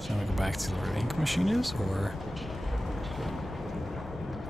So gonna go back to where the ink machine is, or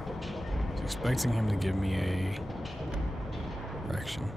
I was expecting him to give me a direction.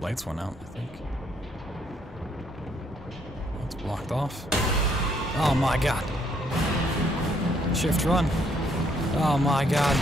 Lights went out, I think. It's blocked off. Oh my god. Shift run. Oh my god.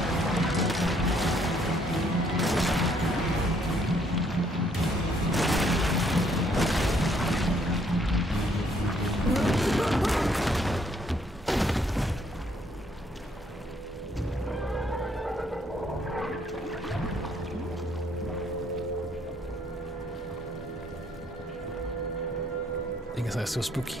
Guess that's so spooky.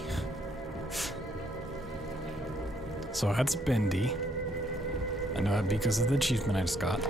So that's Bendy. I know that because of the achievement I just got.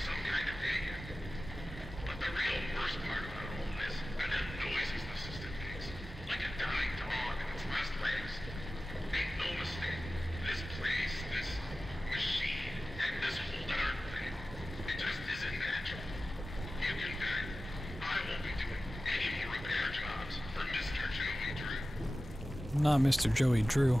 Not Mr. Joey Drew.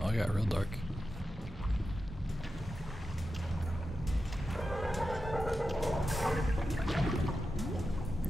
Oh, I got real dark.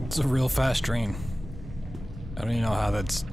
It's a real fast drain. I don't even know how that's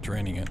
draining it.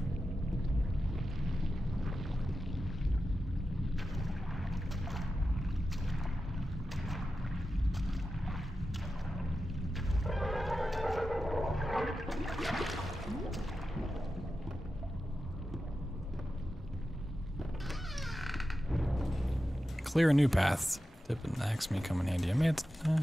Clear a new path. Dip and axe may come in handy. I mean, it's, uh,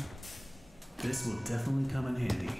This will definitely come in handy.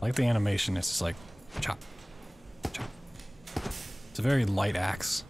like the animation. It's just like chop, chop. It's a very light axe.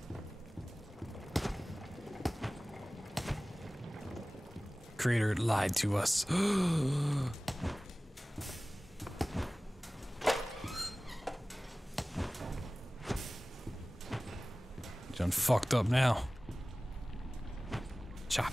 Creator lied to us. fucked up now. Chop.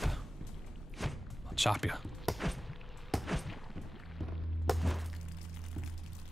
I'll chop you.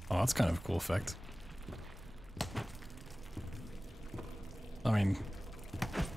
Oh, that's kind of a cool effect. I mean,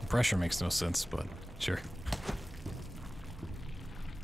pressure makes no sense, but sure.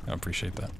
I appreciate that.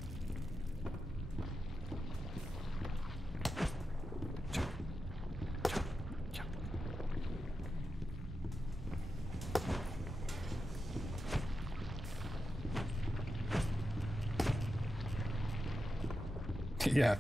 yeah.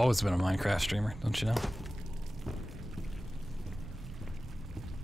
Always been a Minecraft streamer, don't you know?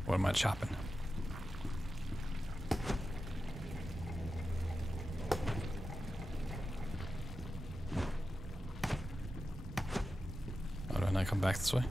What am I chopping? Oh, don't I come back this way?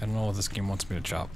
I don't know what this game wants me to chop.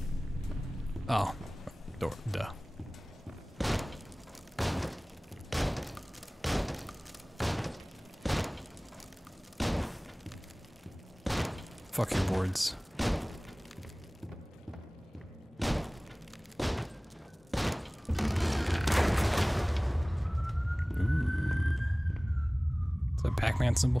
A Pac-Man symbol?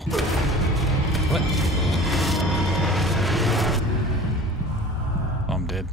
What? Oh, I'm dead.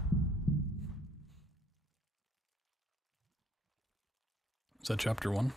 Is that chapter one?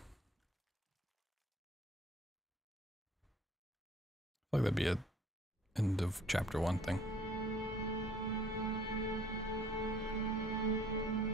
like that'd be a end of chapter one thing.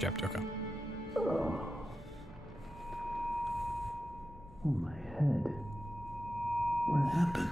Chapter, okay. Oh, my head. What happened?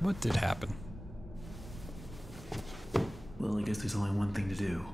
What did happen? Well, I guess there's only one thing to do.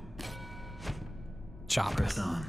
Chop. Press on.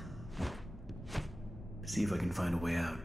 See if I can find a way out.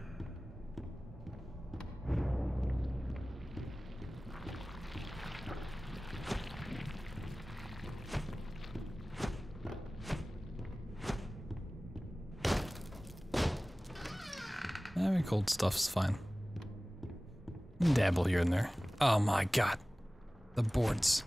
Having cold stuff's fine. Dabble here and there. Oh my god. The boards.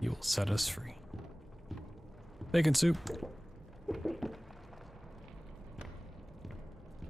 You will set us free. Bacon soup.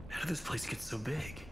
How did this place get so big?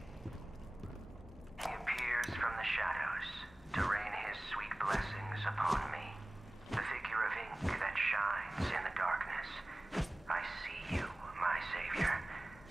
He appears from the shadows to rain his sweet blessings upon me. The figure of ink that shines in the darkness. I see you, my savior.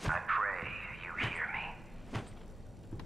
I pray you hear me.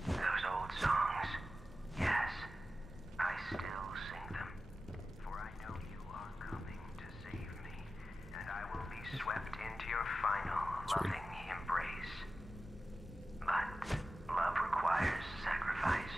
Those old songs, yes, I still sing them. For I know you are coming to save me, and I will be swept into your final loving embrace. But love requires sacrifice.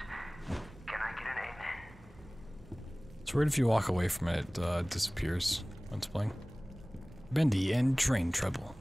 Can I get an amen? It's weird if you walk away from it, it uh, disappears it's playing. Bendy and Train Trouble.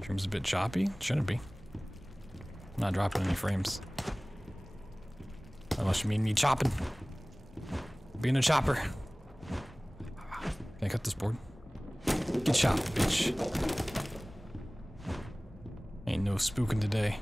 Stream's a bit choppy. Shouldn't be. not dropping any frames. Unless you mean me chopping. Being a chopper. Can I cut this board? Get chopped, bitch. Ain't no spooking today.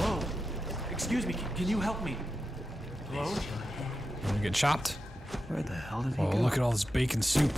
Hello? Excuse me, can you help me? Hello? Wanna get chopped? Where the hell did he Oh, go? look at all this bacon soup.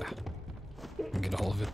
Ah, Get a hold of it.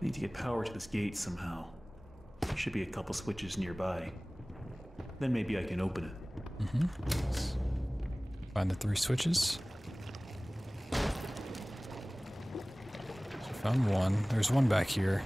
Need to get power to gate somehow. Should be a couple switches nearby. Then maybe I can open it. Mm -hmm. Find the three switches. So found one. There's one back here.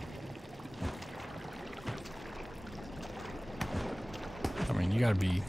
I mean, you gotta be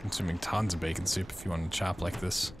consuming tons of bacon soup if you want to chop like this.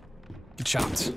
Get chopped.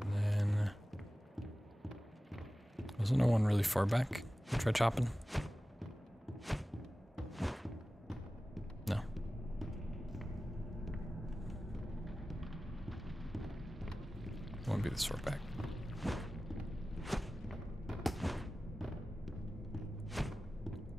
And then wasn't far back? Try chopping. No. Won't be the far back.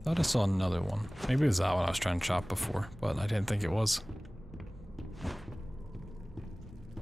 Thought I saw another one. Maybe it was that one I was trying to chop before, but I didn't think it was.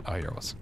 Oh, here it was.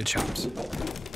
Get chopped.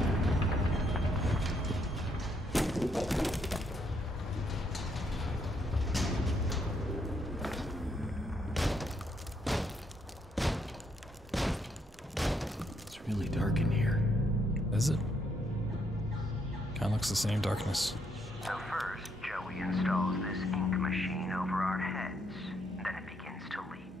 Darkness. So first, Joey installs this ink machine over our heads. Then it begins to leak.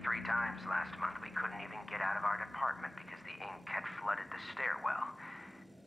Three times last month we couldn't even get out of our department because the ink had flooded the stairwell.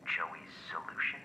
Joey's solution?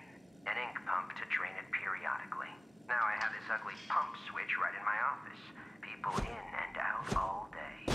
An ink pump to drain it periodically. Now I have this ugly pump switch right in my office. People in and out all day.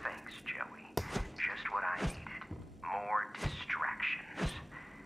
Thanks, Joey. Just what I needed. More distractions.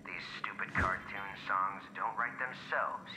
These stupid cartoon songs don't write themselves,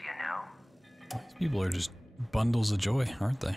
People are just bundles of joy, aren't they?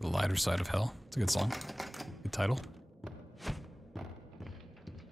The lighter side of hell. It's a good song. Good title.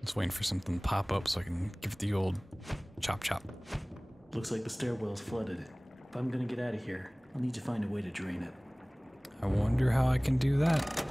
Just waiting for something to pop up so I can give it the old chop chop. Looks like the stairwell's flooded. If I'm gonna get out of here, I'll need to find a way to drain it. I wonder how I can do that.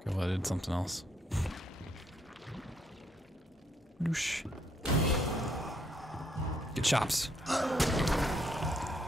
Okay, well, I did something else. Whoosh. Get chops.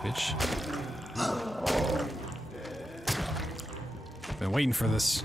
Bitch. Been waiting for this.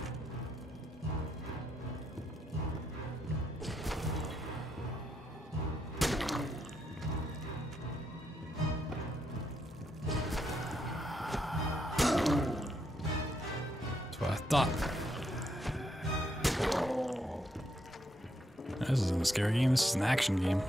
Action game.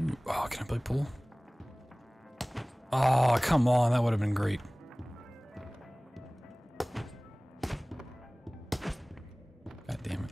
Ooh, oh, can I play pool? Oh, come on, that would have been great. God damn it.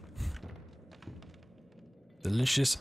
Delicious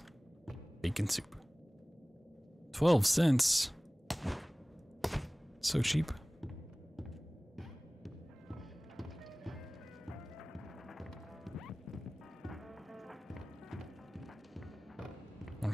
bacon soup. 12 cents. So cheap.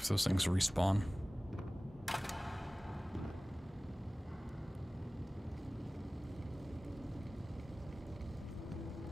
Those things respawn.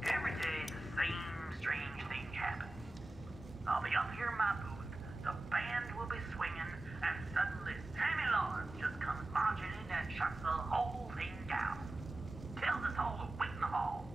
Every day, the same strange thing happens. I'll be up here in my booth, the band will be swinging, and suddenly Sammy Lawrence just comes marching in and shuts the whole thing down. Tells us all to wait in the hall.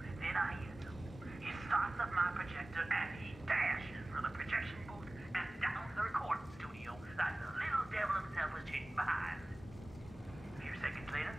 Then I hear him. He starts up my projector and he dashes for the projection booth and down to the recording studio like the little devil himself was hidden behind. A few seconds later,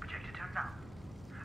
projector turns on.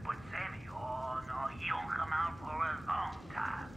But Sammy, oh no, he don't come out for a long time.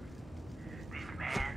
This man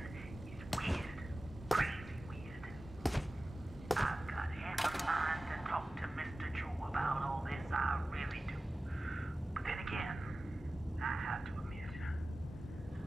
is weird, crazy weird. I've got half a mind to talk to Mr. Drew about all this, I really do. But then again, I have to admit,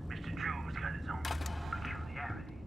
Mr. Drew's got his own peculiarity.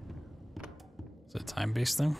Is time-based thing?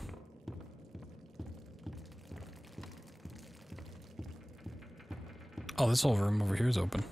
Oh, this whole room over here is open.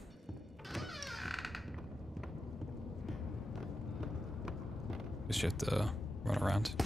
Guess you have to run around.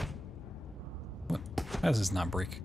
What? How does this not break?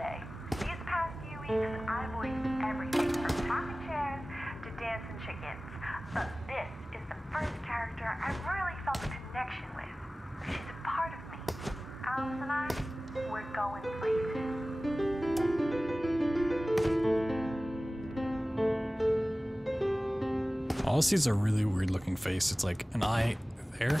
All a really weird looking face. It's like an eye there,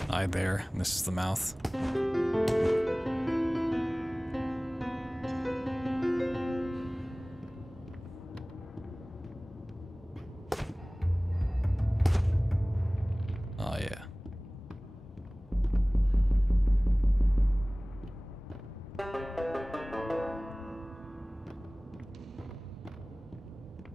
an eye there, and this is the mouth.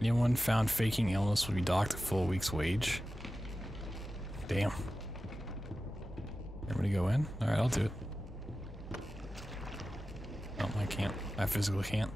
Anyone found faking illness would be docked a full week's wage. Damn. Everybody go in? Alright, I'll do it. Oh, I can't. I physically can't.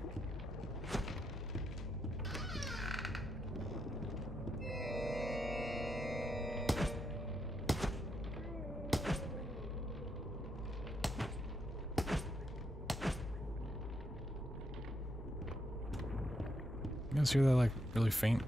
Guys hear that like really faint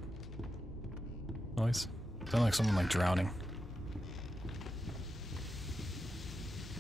noise? Sound like someone like drowning.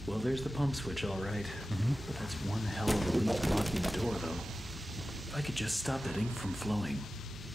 Well, there's the pump switch, all right. Mm-hmm. But that's one hell of a leak blocking the door, though. If I could just stop that ink from flowing,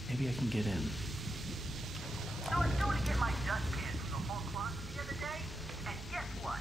maybe I can get in. So I was going to get my dustpan from the whole closet the other day, and guess what?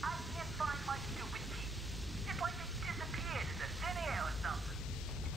I can't find my stupid key. It's like they disappeared into thin air or something.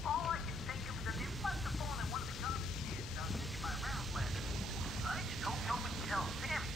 All I can think of is that they must have fallen in one of the garbage cans I was taking my rounds last week. I just hope nobody tells Sammy,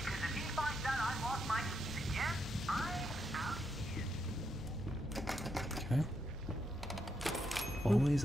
because if he finds out I lost my keys again, I'm out here. Okay.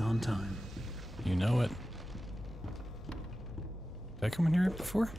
Always on time. You know it. Did I come in here before?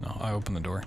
No, I opened the door.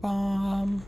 Bomb.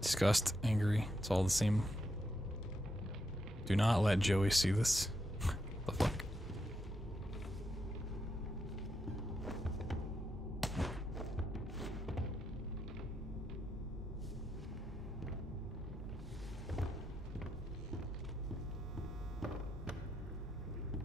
Disgust, angry, it's all the same. Do not let Joey see this. the fuck?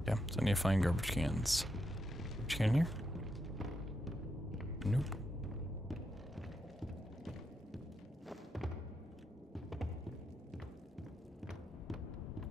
Yeah, so I need to find garbage cans. Garbage can here? Nope.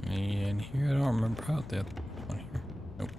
And here, I don't remember how other one here. Nope.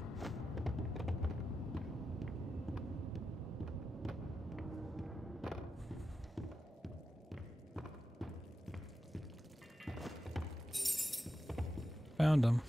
Found them.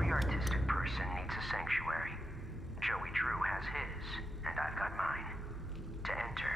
Every artistic person needs a sanctuary. Joey Drew has his, and I've got mine. To enter,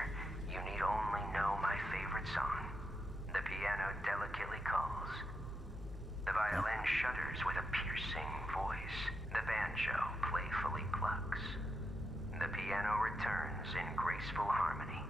you need only know my favorite song. The piano delicately calls. The violin shudders with a piercing voice. The banjo playfully plucks. The piano returns in graceful harmony.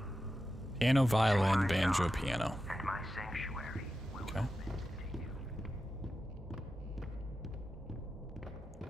Piano, violin, banjo, piano. And my sanctuary Okay. open to you.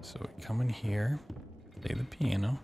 So we come in here, play the piano.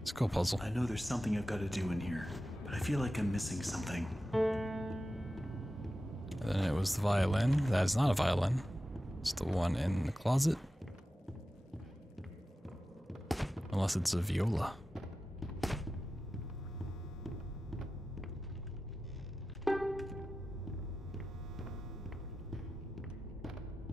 It's a cool puzzle. I know there's something I've got to do in here, but I feel like I'm missing something. And then it was the violin. That is not a violin. It's the one in the closet. Unless it's a viola.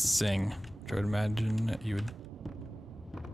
Sing. I would imagine you would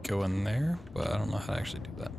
go in there, but I don't know how to actually do that.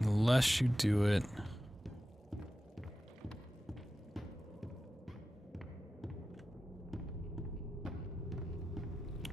Unless you do it.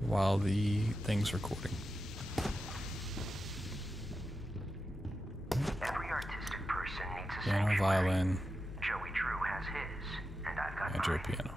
While the thing's recording. Every artistic person needs a Piano, sanctuary. violin, Joey Drew has his, and Banjo, mine. piano.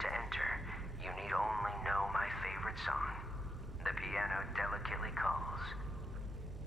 To enter, you need only know my favorite song. The piano delicately calls.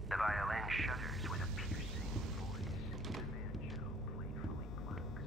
The violin shudders with a piercing voice. The banjo playfully plucks.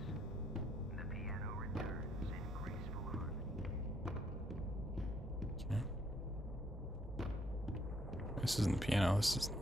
The piano returns in graceful harmony. Okay. This isn't the piano, this isn't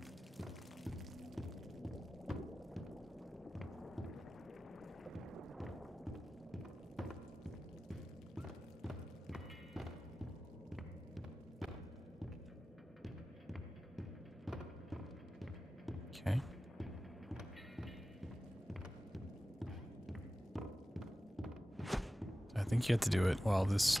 think you have to do it while this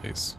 plays.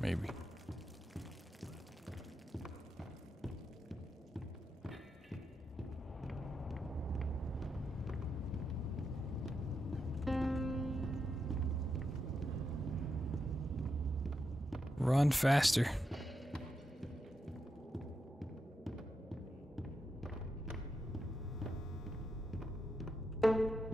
Maybe. Run faster.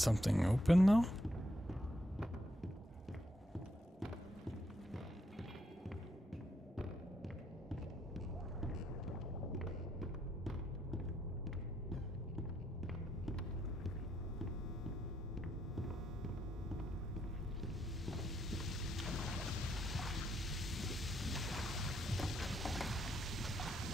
Something open though?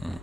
Hmm.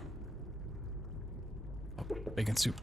Bacon soup.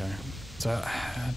Okay. I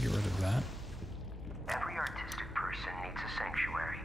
get rid of that. Every artistic person needs a sanctuary.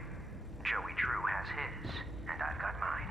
Joey Drew has his, and I've got mine.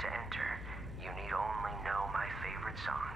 To enter, you need only know my favorite song.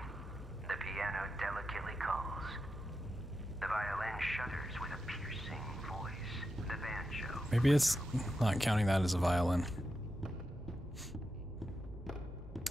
The piano delicately calls. The violin shudders with a piercing voice. The banjo. Maybe it's not counting that as a violin.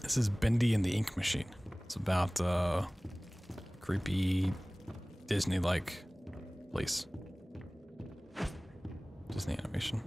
This is Bendy and the Ink Machine. It's about uh creepy Disney-like place. Disney animation.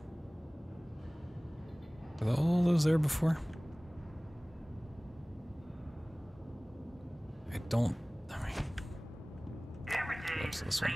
Were all those there before? I don't. I mean, Oops, this one.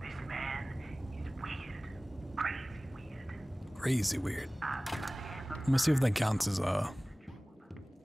This man is weird. Crazy weird. Crazy weird. I've got half a Let me see if that counts as a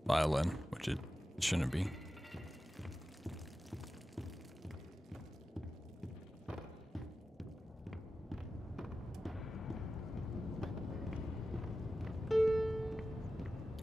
violin, which it shouldn't be.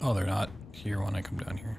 Oh, they're not here when I come down here.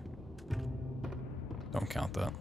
Don't count that.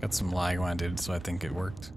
Got some lag when I did, so I think it worked.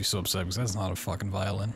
Be so upset because that's not a fucking violin.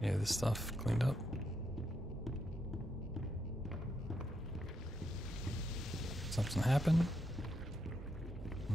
Yeah, this stuff cleaned up. Something happened?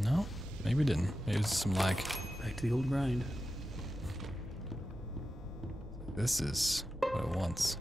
No? Maybe it didn't. Maybe it's some lag. Back to the old grind. This is what it wants.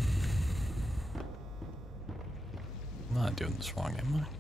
I'm not doing this wrong, am I?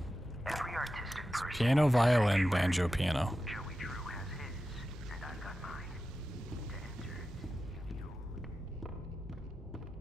Piano, violin, banjo, piano. His,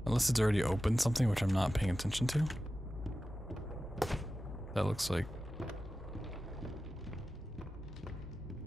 Unless it's already opened something, which I'm not paying attention to. That looks like...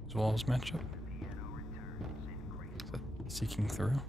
Does walls match up? Is that seeking through?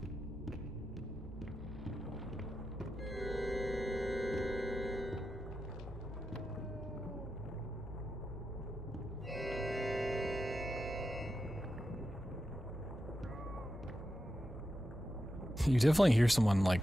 You definitely hear someone like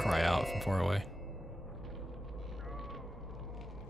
cry out from far away.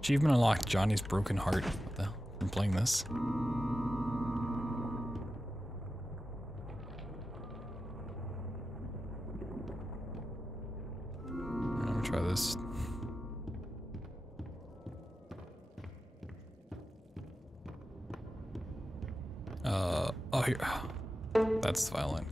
Achievement unlocked Johnny's broken heart. What the hell? From playing this.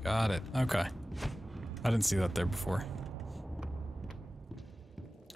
Got it. Okay. I didn't see that there before.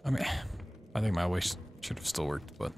I mean, I think my way sh- should have still worked, but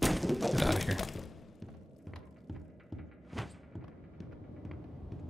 get out of here.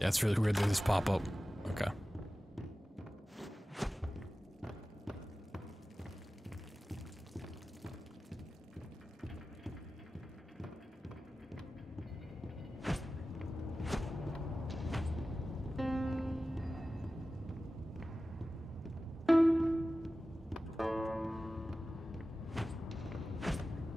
Yeah, it's really weird they just pop up.